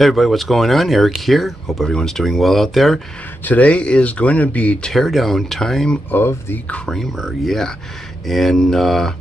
Hey everybody, what's going on? Eric here. Hope everyone's doing well out there. Today is going to be teardown time of the Kramer. Yeah, and uh,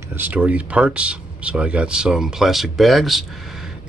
gotta store these parts. So I got some plastic bags,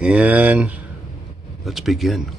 and let's begin.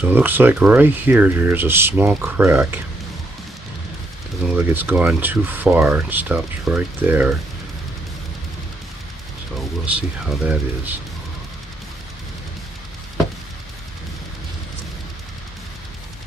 So it looks like right here there's a small crack. Doesn't look like it's gone too far. It stops right there. So we'll see how that is.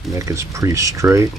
Neck is pretty straight.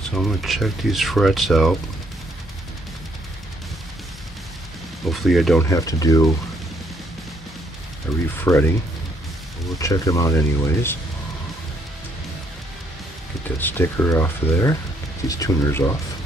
So I'm going to check these frets out. Hopefully I don't have to do refretting. We'll check them out anyways. Get that sticker off of there. Get these tuners off.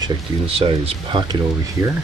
Check the inside of this pocket over here.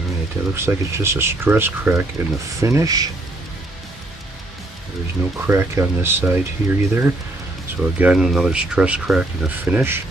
Alright, that looks like it's just a stress crack in the finish. There's no crack on this side here either. So again, another stress crack in the finish.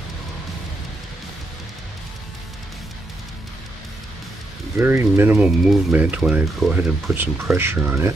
Very minimal movement when I go ahead and put some pressure on it.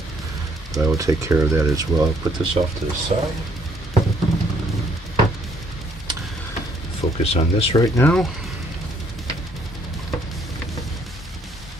But I will take care of that as well. Put this off to the side. Focus on this right now.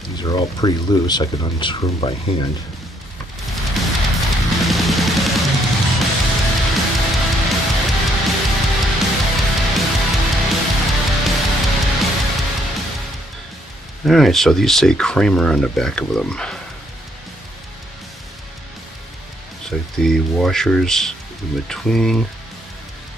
These are all pretty loose. I can unscrew them by hand. Alright, so these say Kramer on the back of them. It's like the washers in between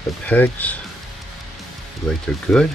the pegs. like they're good.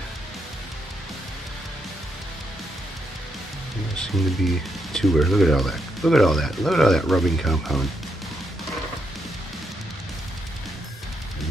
Don't seem to be too weird. Look at all that. Look at all that. Look at all that rubbing compound.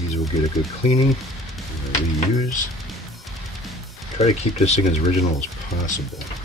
These will get a good cleaning. Reuse. Try to keep this thing as original as possible.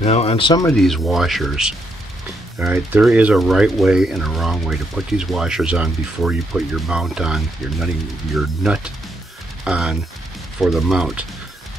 Now on some of these washers, all right, there is a right way and a wrong way to put these washers on before you put your mount on, your nutting, your nut on for the mount.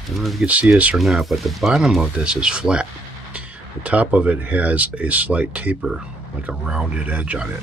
I don't know if you can see this or not, but the bottom of this is flat. The top of it has a slight taper, like a rounded edge on it.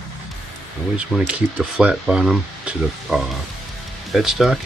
I Always want to keep the flat bottom to the uh, headstock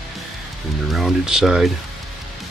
and the rounded side,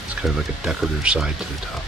it's kind of like a decorative side to the top.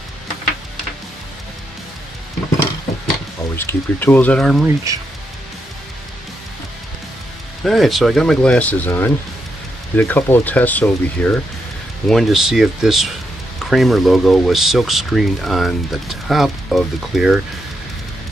Always keep your tools at arm reach. Alright, so I got my glasses on. Did a couple of tests over here. One to see if this Kramer logo was silk screened on the top of the clear,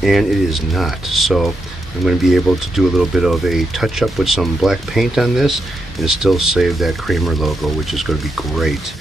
and it is not. So I'm going to be able to do a little bit of a touch up with some black paint on this and still save that Kramer logo, which is going to be great.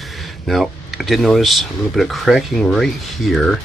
Now, I did notice a little bit of cracking right here,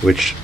which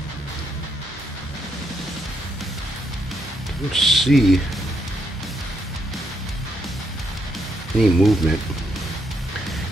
Let's see any movement.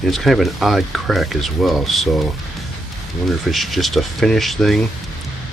And it's kind of an odd crack as well, so I wonder if it's just a finish thing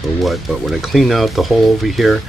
or what. But when I clean out the hole over here,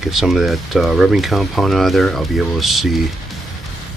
get some of that uh, rubbing compound out of there, I'll be able to see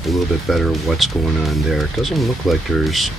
a little bit better what's going on there. It doesn't look like there's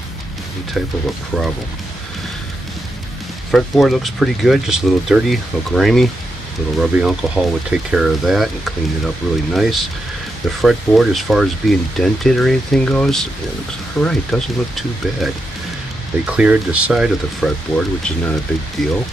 any type of a problem. Fretboard looks pretty good, just a little dirty, a little grimy little rubbing alcohol would take care of that and clean it up really nice. The fretboard, as far as being dented or anything goes, it looks alright, doesn't look too bad. They cleared the side of the fretboard, which is not a big deal.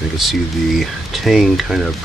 You can see the tang kind of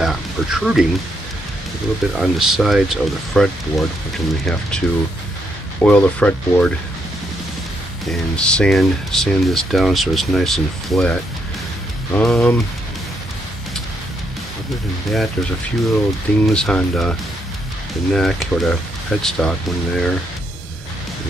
ah, protruding a little bit on the sides of the fretboard, which we have to oil the fretboard and sand sand this down so it's nice and flat. Um, other than that, there's a few little dings on the, the neck or the headstock, one there,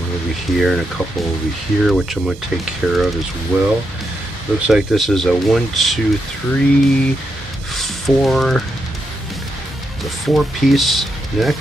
one over here, and a couple over here, which I'm going to take care of as well. Looks like this is a one, two, three, four, It's a four-piece neck.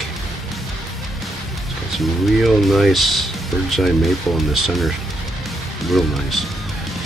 It's got some real nice bird's eye maple in the center. Real nice.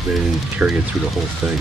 They didn't carry it through the whole thing.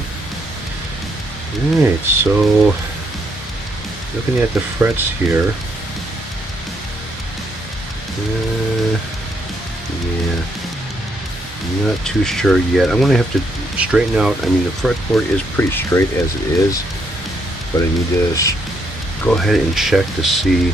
Alright, so looking at the frets here. Uh, yeah, I'm not too sure yet. I'm going to have to straighten out. I mean, the fretboard is pretty straight as it is, but I need to go ahead and check to see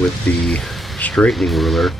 with the straightening ruler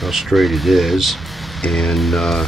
how straight it is and uh,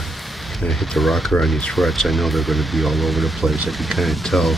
of hit the rocker on these frets I know they're going to be all over the place I can kind of tell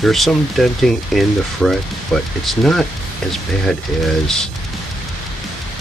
there's some denting in the fret but it's not as bad as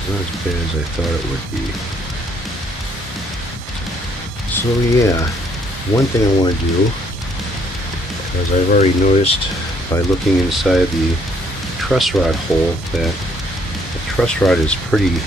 not as bad as I thought it would be. So yeah one thing I want to do as I've already noticed by looking inside the truss rod hole that the truss rod is pretty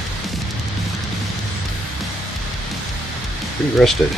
pretty rusted.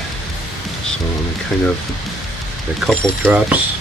So I'm kind of a couple drops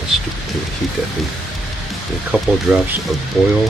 that's stupid thing to heat that thing a couple drops of oil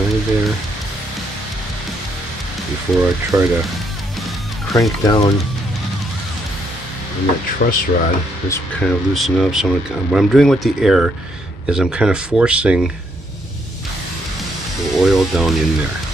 side there before I try to crank down on that truss rod. This kind of loosen up. So I'm, what I'm doing with the air is I'm kind of forcing the oil down in there.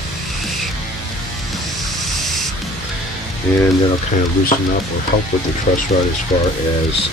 And that'll kind of loosen up or help with the truss rod as far as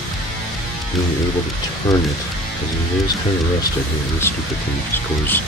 being able to turn it. Because it is kind of rusted here. This stupid thing just goes,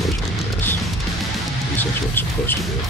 goes like this. At least that's what it's supposed to do.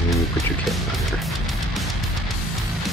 And then you put your cap on there.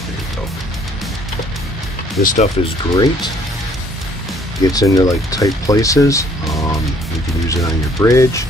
There you go. This stuff is great. Gets into like tight places. Um, you can use it on your bridge.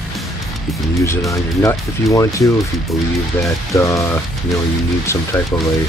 You can use it on your nut if you want to. If you believe that uh, you know you need some type of a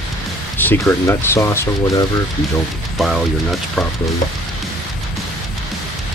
secret nut sauce or whatever. If you don't file your nuts properly.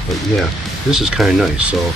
But yeah, this is kind of nice. So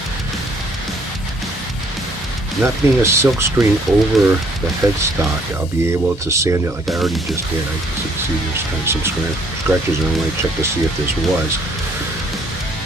not being a silk screen over the headstock, I'll be able to sand it like I already just did. I can see there's kind of some scratches and I want to check to see if this was.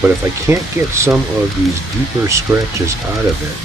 But if I can't get some of these deeper scratches out of it,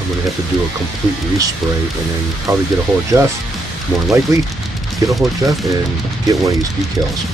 I'm going to have to do a complete respray and then probably get a hold of Jeff, more likely, get a hold of Jeff and get one of these decals.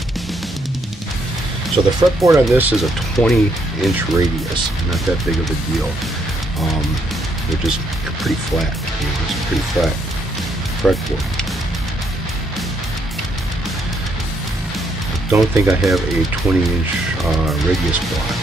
So the fretboard on this is a 20 inch radius, not that big of a deal. Um, they're just pretty flat. It's a pretty flat fretboard. Don't think I have a 20 inch uh, radius block,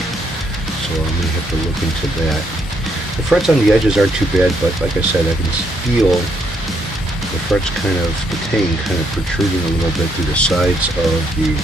so I'm going to have to look into that. The frets on the edges aren't too bad, but like I said, I can feel the frets kind of, tang kind of protruding a little bit through the sides of the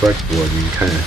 fretboard. You can kind of,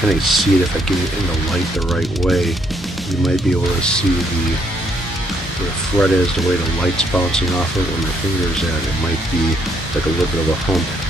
kind of see it if I get it in the light the right way you might be able to see the where the fret is, the way the light's bouncing off it when my finger's at. It might be like a little bit of a hump.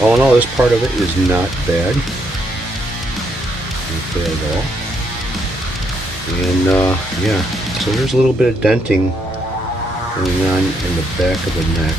All in all, this part of it is not bad. Not bad at all. And uh, yeah, so there's a little bit of denting going on in the back of the neck.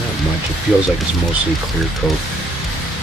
Not much. It feels like it's mostly clear coat,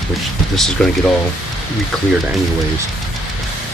which this is going to get all re-cleared anyways.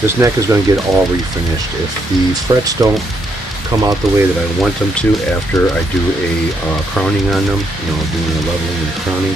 This neck is going to get all refinished. If the frets don't come out the way that I want them to after I do a uh, crowning on them, you know, doing a leveling and crowning,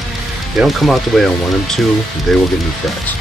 they don't come out the way I want them to, they will get new frets.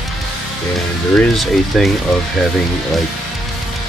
And there is a thing of having like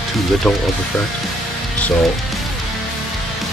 too little of a fret. So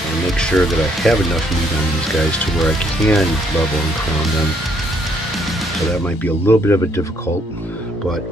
I make sure that I have enough meat on these guys to where I can level and crown them. So that might be a little bit of a difficult, but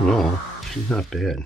no, she's not bad.